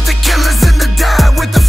with the killers and the die with the.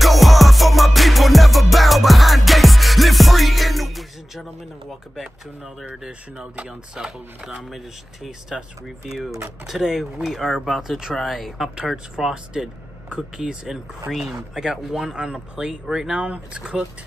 Go hard for my people, never bow behind gates. Live free in the Ladies and gentlemen, and welcome back to another edition of the Unstoppable Dominators Taste Test Review. Today we are about to try Pop Tarts Frosted Cookies and Creme. I got one on the plate right now. It's cooked.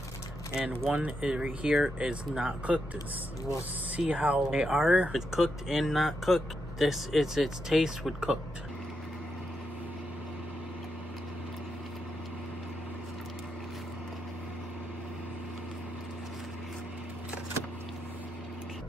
And one right here is not cooked. We'll see how they are with cooked and not cooked. This is its taste with cooked.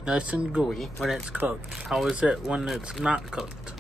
Nice and gooey when it's cooked. How is it when it's not cooked?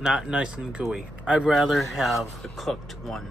Not nice and gooey. I'd rather have the cooked one.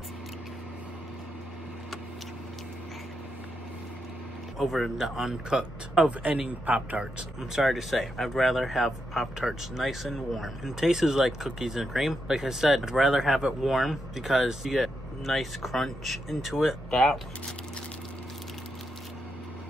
Over the uncooked of any Pop Tarts. I'm sorry to say. I'd rather have Pop Tarts nice and warm. And tastes like cookies and cream. Like I said, I'd rather have it warm because you get nice crunch into it. That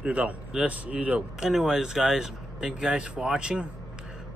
you don't. Yes, you do. Anyways, guys, thank you guys for watching.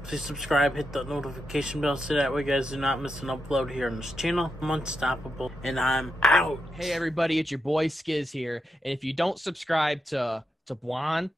Please subscribe, hit the notification bell so that way guys do not miss an upload here on this channel. I'm unstoppable, and I'm out. Hey everybody, it's your boy Skiz here. And if you don't subscribe to to Blonde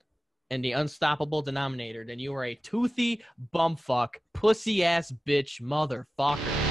and the Unstoppable Denominator, then you are a toothy bumfuck, pussy ass bitch motherfucker.